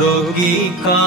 रोगी का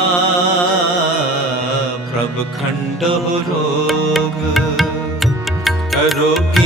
प्रभ खंड रोग रोगी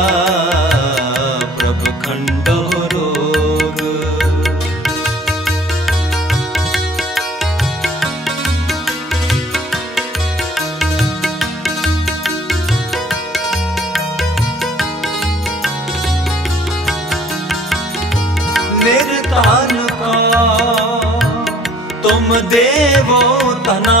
ਦੇਵੋ ਤਨਾ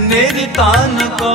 ਨਿਰਤਨ ਕੋ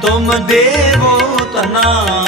ਤੁਮ ਦੇਵੋ ਤਨਾ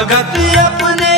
भगत अपने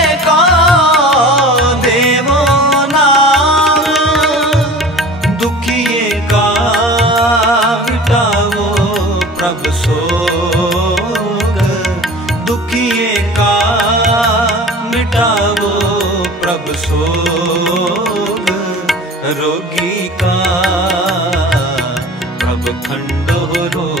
खंडोरो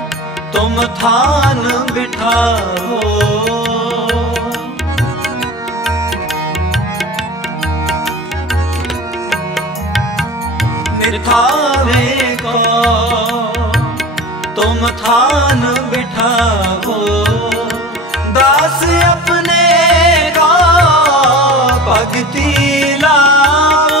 ਭਗਤੀ ਲਾਓ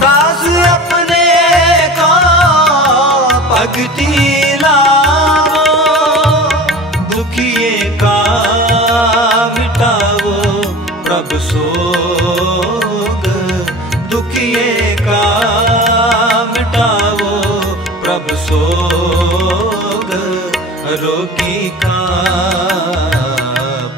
ਦਾਸ ਆਪਣੇ ਕੋ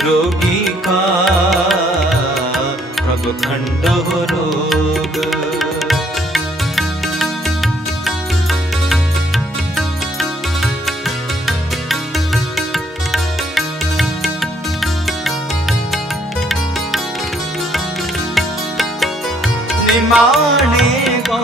रोगी का प्रभ खंड रोग निमाने को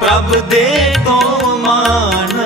प्रभ दे को मान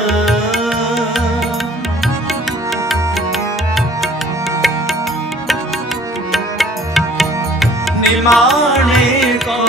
ਮਾਣੇ ਕੋ।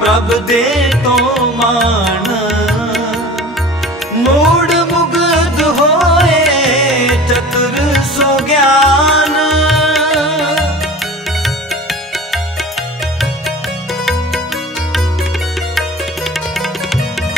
ਪ੍ਰਭ ਦੇ ਤੋ ਮਾਣ। ਮੂੜ ਮੁਗਧ ਹੋਏ ਚਤੁਰ ਸੋ ਗਿਆਨ।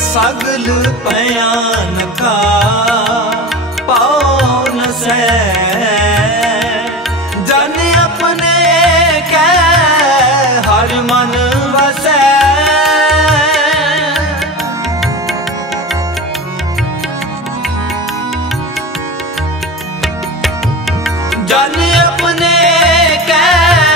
ਸਗਲ ਪਿਆਨ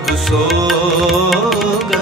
ਪ੍ਰਭ ਸੋਗ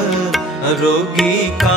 ਰੋਗੀ ਕਾ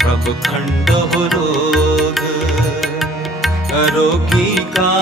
ਪ੍ਰਭ ਖੰਡੋ ਰੋਗ ਰੋਗੀ ਕਾ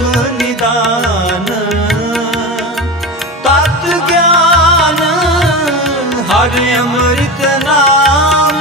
ਸੁਖ ਨਿਦਾਨ ਤਤ ਗਿਆਨ ਹਰ ਅੰਮ੍ਰਿਤ ਨਾਮ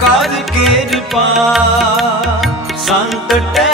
ਕਰ ਕਿਰਪਾ ਸੰਤ ਟਹਿਲੇ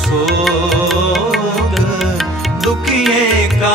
ਸੋਗ, ਦੁਖੀਏ ਕਾ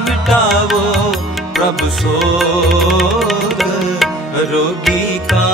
ਮਿਟਾਵੋ ਪ੍ਰਭ ਸੋਗ, ਰੋਗੀ ਕਾ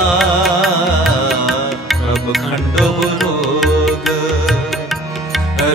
ਪ੍ਰਭ ਖੰਡੋ ਰੋਗ,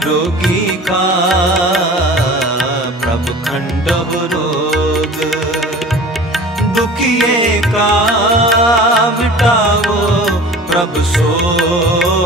ਰੋਗੀ ਕਾ ਪ੍ਰਭ ਖੰਡੋ ਰੋਗ, ਦੁਖੀਏ ਕਾ ਮਿਟਾਵੋ ਪ੍ਰਭ ਸੋਗ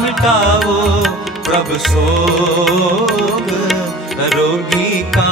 मिटाओ प्रभ सोग रोगी का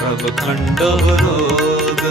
प्रभ खंडव रोग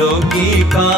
रोगी का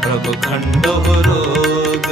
प्रभ खंडव रोग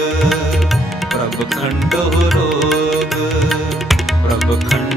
प्रभ खंडव रोग प्रभ खंड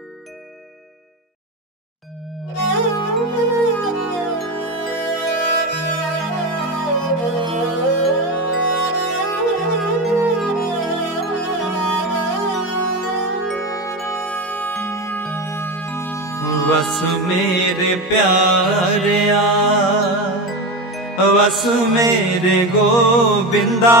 ਗੋਬਿੰਦਾ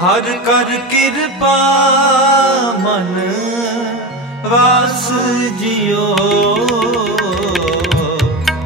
ਹਰ ਕਰ ਕਿਰਪਾ ਮਨ ਵਸ ਜਿਓ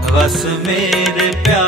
ਵਸ ਮੇਰੇ ਪਿਆਰਿਆ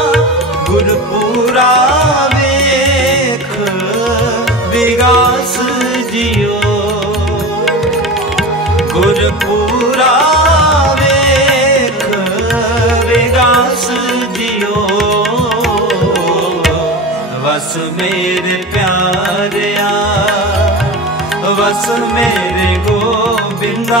ਮੇਰੇ ਗੋਬਿੰਦਾ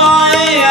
ਹਰ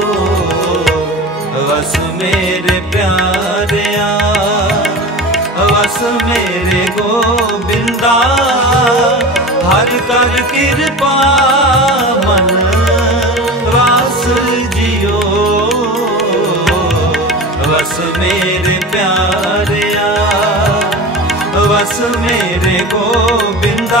ਰਸ ਮੇਰੇ ਗੋਬਿੰਦਾ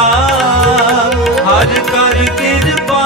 ਹਰ ਕਰ ਕਿਰਪਾ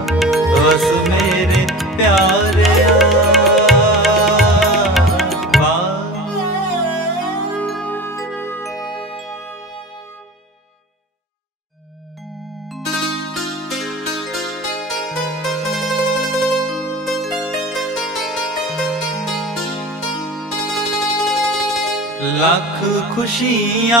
ਖੁਸ਼ੀਆਂ,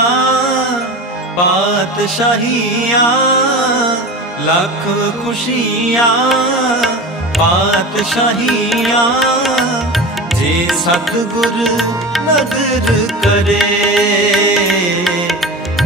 ਪਾਤਸ਼ਾਹੀਆਂ, ਲੱਖ ਖੁਸ਼ੀਆਂ, ਪਾਤਸ਼ਾਹੀਆਂ, ਜੇ ਸਤਿਗੁਰ ਨਦਰ ਕਰੇ,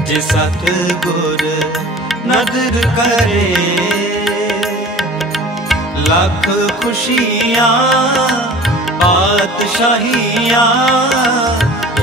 ਜੇ ਸਤਿਗੁਰ ਨਦਰ ਕਰੇ, ਲੱਖ ਖੁਸ਼ੀਆਂ, ਪਾਤਸ਼ਾਹੀਆਂ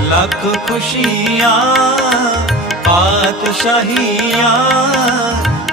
ਲੱਖ ਖੁਸ਼ੀਆਂ, ਪਾਤਸ਼ਾਹੀਆਂ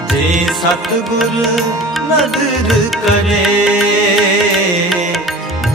ਜੇ ਸਤਿਗੁਰ ਨਦਰ ਕਰੇ।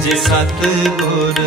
ਜੇ ਸਤਿਗੁਰ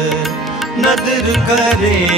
ਨਦਰ ਕਰੇ।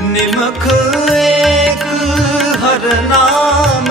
ਨਿਮਖ ਏਕ ਹਰ ਨਾਮ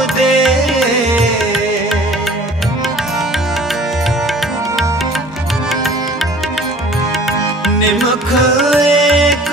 ਨਿਮਖ ਏਕ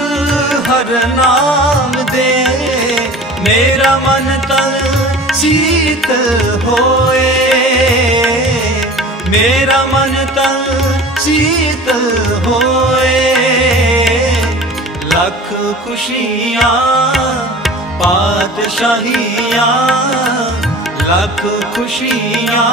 ਹਰ ਨਾਮ ਦੇ। ਮੇਰਾ ਮਨ ਤਨ ਸੀਤ ਹੋਏ। ਮੇਰਾ ਮਨ ਤਨ ਸੀਤ ਹੋਏ। ਲੱਖ ਖੁਸ਼ੀਆਂ, ਪਾਤਸ਼ਾਹੀਆਂ, ਲੱਖ ਖੁਸ਼ੀਆਂ,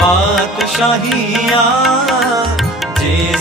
ਪਾਤਸ਼ਾਹੀਆਂ।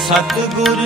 ਸਤਿਗੁਰ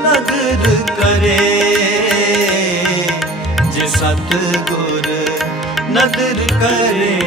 ਨਦਰ ਕਰੇ। ਜੇ ਸਤਿਗੁਰ ਨਦਰ ਕਰੇ।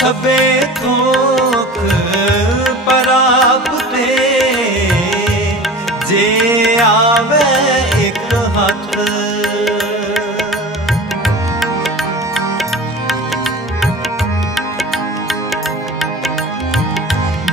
ਸਭੇ ਤੋਂ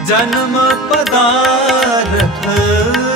ਜਨਮ ਪਦਾਰਥ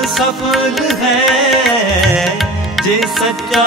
ਸਫਲ ਹੈ। ਜੇ ਸੱਚਾ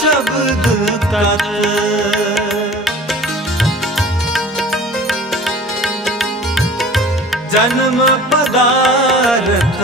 ਸ਼ਬਦ ਕਰ। ਜਨਮ ਪਦਾਰਥ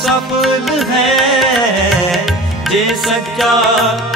ਸਫਲ ਹੈ। ਜੇ ਸੱਚਾ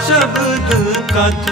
ਸ਼ਬਦ ਕਥ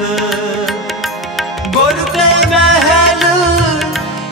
ਗੁਰ ਤੇ ਮਹਿਲ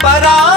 ਪਰਾ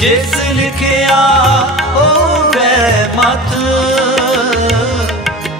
ਜਿਸ ਲਿਖਿਆ ਹੋਵੇ ਮਤ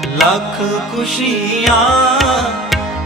ਲੱਖ ਖੁਸ਼ੀਆਂ,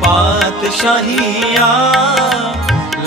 ਪਾਤਸ਼ਾਹੀਆਂ।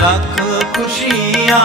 ਲੱਖ ਖੁਸ਼ੀਆਂ,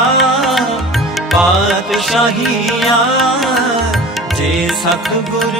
ਪਾਤਸ਼ਾਹੀਆਂ। ਜੇ ਸਤਿਗੁਰ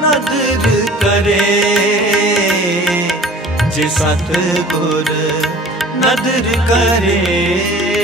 ਨਦਰ ਕਰੇ, ਜੇ ਸਤਿਗੁਰ ਨਦਰ ਕਰੇ।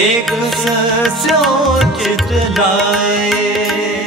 ਇੱਕ ਸਸਿਓ ਚਿਤ ਲਾਏ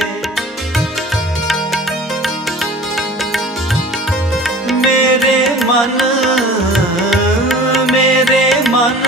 ਮੇਰੇ ਮਨ ਮੇਰੇ ਮਨ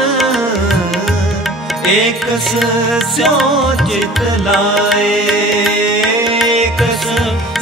ਇੱਕ ਸਿਉ ਚਿਤ ਲਾਏ ਇੱਕ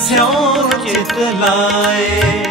ਸਿਉ ਚਿਤ ਲਾਏ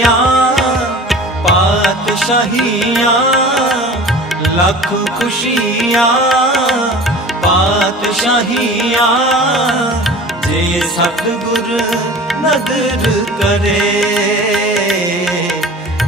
ਖੁਸ਼ੀਆਂ ਪਾਤਸ਼ਾਹੀਆਂ ਲੱਖ ਖੁਸ਼ੀਆਂ ਪਾਤਸ਼ਾਹੀਆਂ ਜੇ ਸਤਗੁਰ ਨਦਰ ਕਰੇ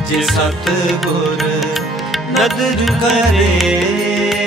ਜੇ ਸਤਗੁਰ ਨਦਰ ਕਰੇ।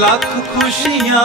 ਲੱਖ ਖੁਸ਼ੀਆਂ,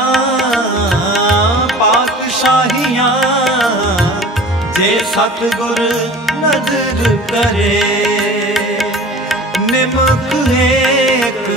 ਪਾਤਸ਼ਾਹੀਆਂ ਜੇ ਸਤਗੁਰ ਨਜ਼ਰ ਕਰੇ। ਨਿਮਕ ਏਕ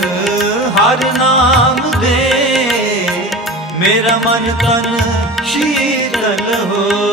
ਹਰ ਨਾਮ ਦੇ, ਮੇਰਾ ਮਨ ਤਨ ਸ਼ੀਤਲ ਹੋ।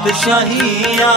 ਪਾਤਸ਼ਾਹੀਆਂ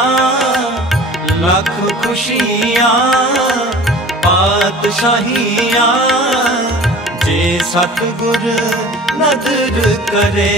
ਲੱਖ ਖੁਸ਼ੀਆਂ ਪਾਤਸ਼ਾਹੀਆਂ ਜੇ ਸਤਗੁਰ ਨਦਰ ਕਰੇ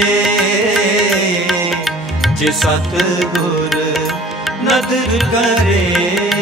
ਜੇ ਸਤਗੁਰ ਨਦਰ ਕਰੇ।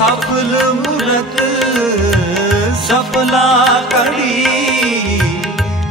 ਸਫਲ ਮੂਰਤ ਸਫਲਾ ਕੜੀ,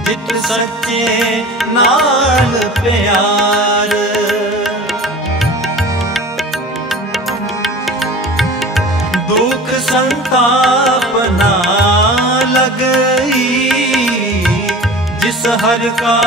ਜਿਤ ਸੱਚੇ ਨਾਲ ਪਿਆਰ। ਦੁਖ ਸੰਤਾਪ ਨਾ ਲਗਈ, ਜਿਸ ਹਰ ਕਾ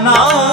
ਨਾਮ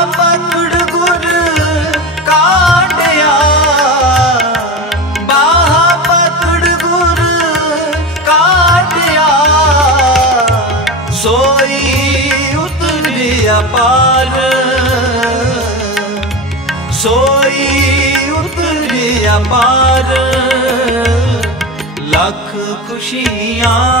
ਖੁਸ਼ੀਆਂ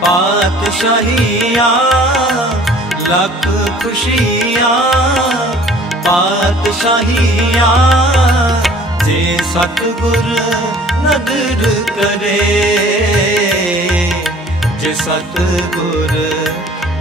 ਪਾਤਸ਼ਾਹੀਆਂ ਲੱਖ ਖੁਸ਼ੀਆਂ ਪਾਤਸ਼ਾਹੀਆਂ ਜੇ ਸਤਗੁਰ ਨਦਰ ਕਰੇ ਜੇ ਸਤਗੁਰ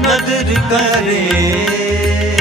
ਨਦਰ ਕਰੇ।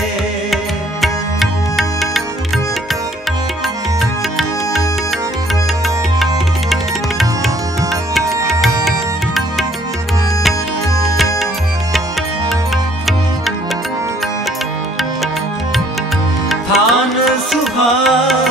ਥਾਨ ਸੁਹਾਵਾ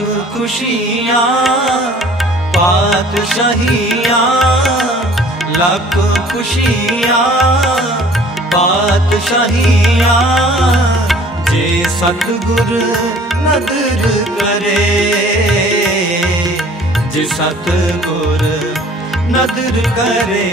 ਲੱਖ ਖੁਸ਼ੀਆਂ ਪਾਤਸ਼ਾਹੀਆਂ ਲੱਖ ਖੁਸ਼ੀਆਂ ਪਾਤਸ਼ਾਹੀਆਂ ਜੇ ਸਤਗੁਰ ਨਦਰ ਕਰੇ ਜੇ ਸਤਗੁਰ ਨਦਰ ਕਰੇ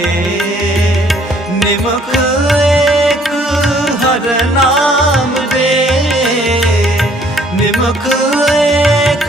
ਨਿਮਕ ਏਕ ਹਰ ਨਾਮ ਦੇ ਮੁਖ ਏਕ,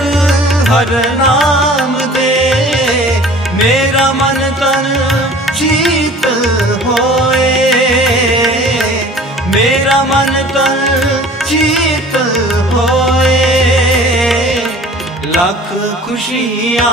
ਹਰ ਨਾਮ ਦੇ ਮੇਰਾ ਮਨ ਤਨ ਸ਼ੀਤਲ ਹੋਏ। ਮੇਰਾ ਮਨ ਤਨ ਸ਼ੀਤਲ ਹੋਏ। ਲੱਖ ਖੁਸ਼ੀਆਂ,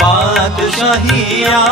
ਪਾਤਸ਼ਾਹੀਆਂ,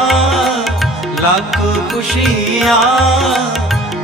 ਲੱਖ ਖੁਸ਼ੀਆਂ,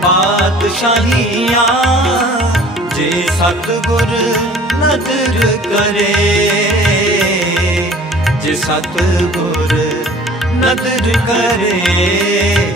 ਪਾਤਸ਼ਾਹੀਆਂ। ਜੇ ਸਤਗੁਰ ਨਦਰ ਕਰੇ, ਜੇ ਸਤਗੁਰ ਨਦਰ ਕਰੇ,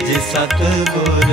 ਜੇ ਸਤਗੁਰ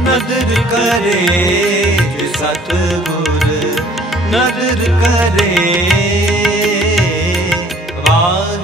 ਨਦਰ ਕਰੇ, ਜੇ ਸਤਗੁਰ ਨਦਰ ਕਰੇ ਵਾਹਿਗੁਰੂ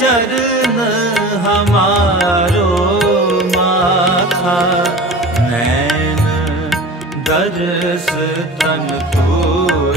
चरण हमारो माथा नैन दर्श तन तू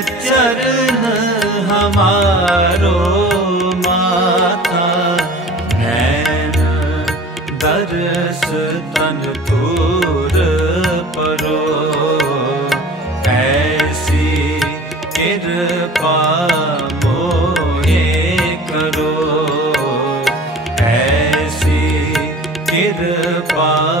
ਕਿਰਪਾ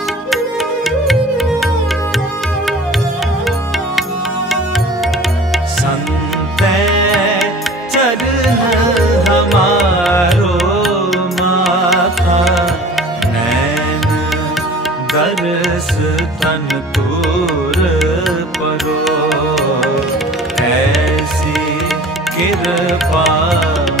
Jeová.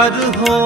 कर हो